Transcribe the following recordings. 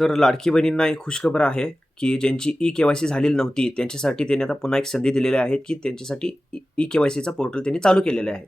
तर लाडकी बहिणींना एक खुशखबर आहे की ज्यांची ई के वाय सी झालेली नव्हती त्यांच्यासाठी त्यांनी आता पुन्हा एक संधी दिलेली आहे की त्यांच्यासाठी ई के वाय सीचा पोर्टल त्यांनी चालू केलेले आहे.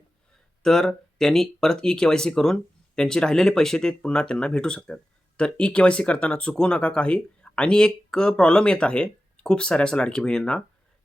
तर त्यांनी परत ई के वाय सी करून त्यांचे राहिलेले पैसे ते पुन्हा त्यांना भेटू शकतात. तर ई के वाय सी करताना चुकवू नका काही. आणि एक प्रॉब्लेम येत आहे खूप साऱ्या असं लाडकी बहिणींना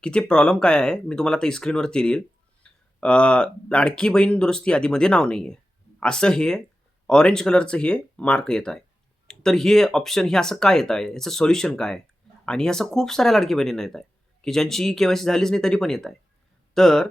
की ते प्रॉब्लेम काय आहे? मी तुम्हाला आता स्क्रीनवरती येईल लाडकी बहीण दुरुस्ती यादीमध्ये नाव नाही आहे असं हे ऑरेंज कलरचं हे मार्क येत आहे. तर हे ऑप्शन हे असं काय येत आहे? याचं सोल्युशन काय आहे? आणि हे असं खूप साऱ्या लाडकी बहिणींना येत आहे की ज्यांची के वाय सी झालीच नाही तरी पण येत आहे. तर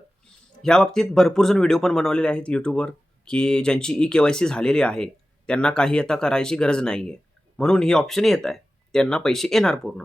ह्या बाबतीत भरपूर जण व्हिडिओ पण बनवलेले आहेत यूट्यूबवर की ज्यांची ई के वाय सी झालेली आहे त्यांना काही आता करायची गरज नाही आहे म्हणून हे ऑप्शन येत आहे. त्यांना पैसे येणार पूर्ण.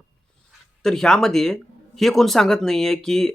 तर ह्यामध्ये हे कोण सांगत नाही आहे की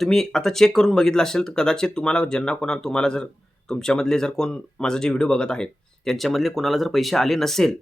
तुम्ही आता चेक करून बघितलं असेल तर कदाचित तुम्हाला ज्यांना कोणा तुम्हाला जर तुमच्यामधले जर कोण माझा जे व्हिडिओ बघत आहेत त्यांच्यामधले कोणाला जर पैसे आले नसेल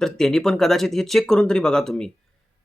तर त्यांनी पण कदाचित हे चेक करून तरी बघा तुम्ही.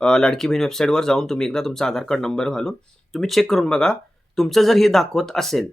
लाडकी बहीण वेबसाईटवर जाऊन तुम्ही एकदा तुमचा आधार कार्ड नंबर घालून तुम्ही चेक करून बघा. तुमचं जर हे दाखवत असेल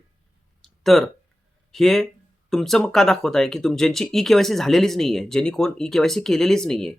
तर हे तुमचं मग का दाखवत आहे? की तुम ज्यांची ई के वाय सी झालेलीच नाही आहे ज्यांनी कोण ई के वाय सी केलेलीच नाही आहे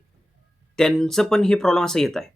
त्यांचं पण हे प्रॉब्लेम असं येत आहे.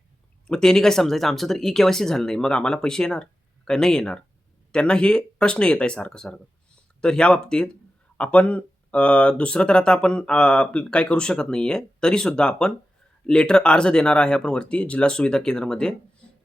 मग त्यांनी काय समजायचं? आमचं तर ई के वाय सी झालं नाही. मग आम्हाला पैसे येणार? काय नाही येणार? त्यांना हे प्रश्न येत आहे सारखं सारखं. तर ह्या बाबतीत आपण दुसरं तर आता आपण आपलं काय करू शकत नाही आहे तरीसुद्धा आपण लेटर अर्ज देणार आहे आपण वरती जिल्हा सुविधा केंद्रामध्ये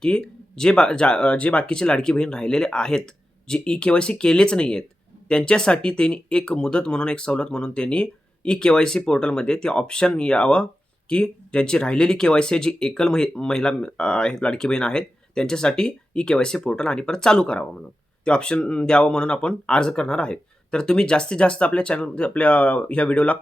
की जे बा जा जे बाकीचे लाडकी बहीण राहिलेले आहेत जे ई के वाय सी केलेच नाही आहेत त्यांच्यासाठी त्यांनी एक मुदत म्हणून एक सवलत म्हणून त्यांनी ई के वाय सी पोर्टलमध्ये ते ऑप्शन यावं की ज्यांची राहिलेली के वाय सी जी एकल महि महिला आहेत लाडकी बहीण आहेत त्यांच्यासाठी E K Y C portal आणि परत चालू करावं म्हणून. ते ऑप्शन द्यावं म्हणून आपण अर्ज करणार आहेत. तर तुम्ही जास्तीत जास्त आपल्या चॅनल आपल्या ह्या व्हिडिओला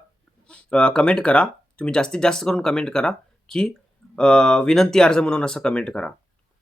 कमेंट करा. तुम्ही जास्तीत जास्त करून कमेंट करा की विनंती अर्ज म्हणून असं कमेंट करा.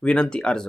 विनंती अर्ज.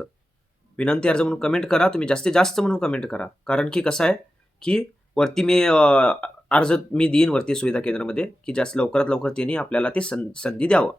विनंती अर्ज म्हणून कमेंट करा. तुम्ही जास्तीत जास्त म्हणून कमेंट करा. कारण की कसं आहे की वरती मी अर्ज मी देईन वरती सुविधा केंद्रामध्ये की जास्त लवकरात लवकर त्यांनी आपल्याला ते सं संधी द्यावं.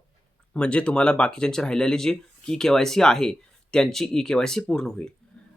म्हणजे तुम्हाला बाकीच्यांची राहिलेली जी ई के वाय सी आहे त्यांची ई के वाय सी पूर्ण होईल.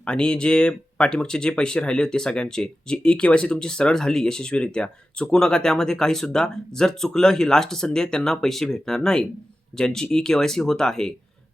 आणि जे पाठीमागचे जे पैसे राहिले होते सगळ्यांचे जी ई के वाय सी तुमची सरळ झाली यशस्वीरित्या चुकू नका त्यामध्ये काहीसुद्धा जर चुकलं ही लास्ट संधी आहे त्यांना पैसे भेटणार नाही. ज्यांची ई के वाय सी होत आहे.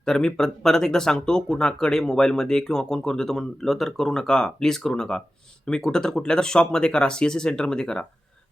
तर मी परत परत एकदा सांगतो कुणाकडे मोबाईलमध्ये किंवा कोण करून देतो म्हणलं तर करू नका प्लीज करू नका. तुम्ही कुठं तर कुठल्या तर शॉपमध्ये करा सी एस सी सेंटरमध्ये करा.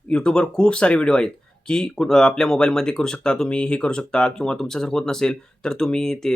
यूट्यूबवर खूप सारे व्हिडिओ आहेत की कु आपल्या मोबाईलमध्ये करू शकता तुम्ही हे करू शकता किंवा तुमचं जर होत नसेल तर तुम्ही ते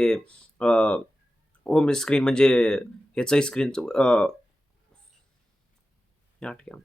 होम स्क्रीन म्हणजे ह्याचं स्क्रीनचं या ठिकाणी.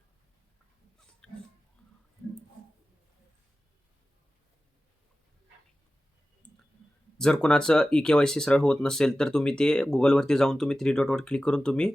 जर कोणाचं ई के वाय सी सरळ होत नसेल तर तुम्ही ते गुगलवरती जाऊन तुम्ही थ्री डॉटवर क्लिक करून तुम्ही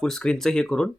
फुल स्क्रीनचं हे करून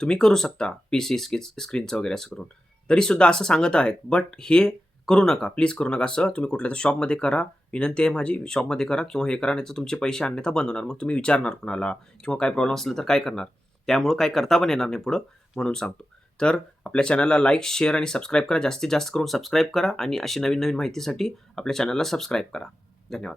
तुम्ही करू शकता पी सी स्क्रीनचं वगैरे असं करून. तरीसुद्धा असं सांगत आहेत बट हे करू नका प्लीज करू नका. असं तुम्ही कुठल्या तर शॉपमध्ये करा. विनंती आहे माझी शॉपमध्ये करा किंवा हे करा नाही तर तुमचे पैसे अन्यथा बंद होणार. मग तुम्ही विचारणार कुणाला किंवा काय प्रॉब्लेम असलं तर काय करणार? त्यामुळं काय करता पण येणार नाही पुढं म्हणून सांगतो. तर आपल्या चॅनलला लाईक शेअर आणि सबस्क्राईब करा. जास्तीत जास्त करून सबस्क्राईब करा आणि अशी नवीन नवीन माहितीसाठी आपल्या चॅनलला सबस्क्राईब करा. धन्यवाद.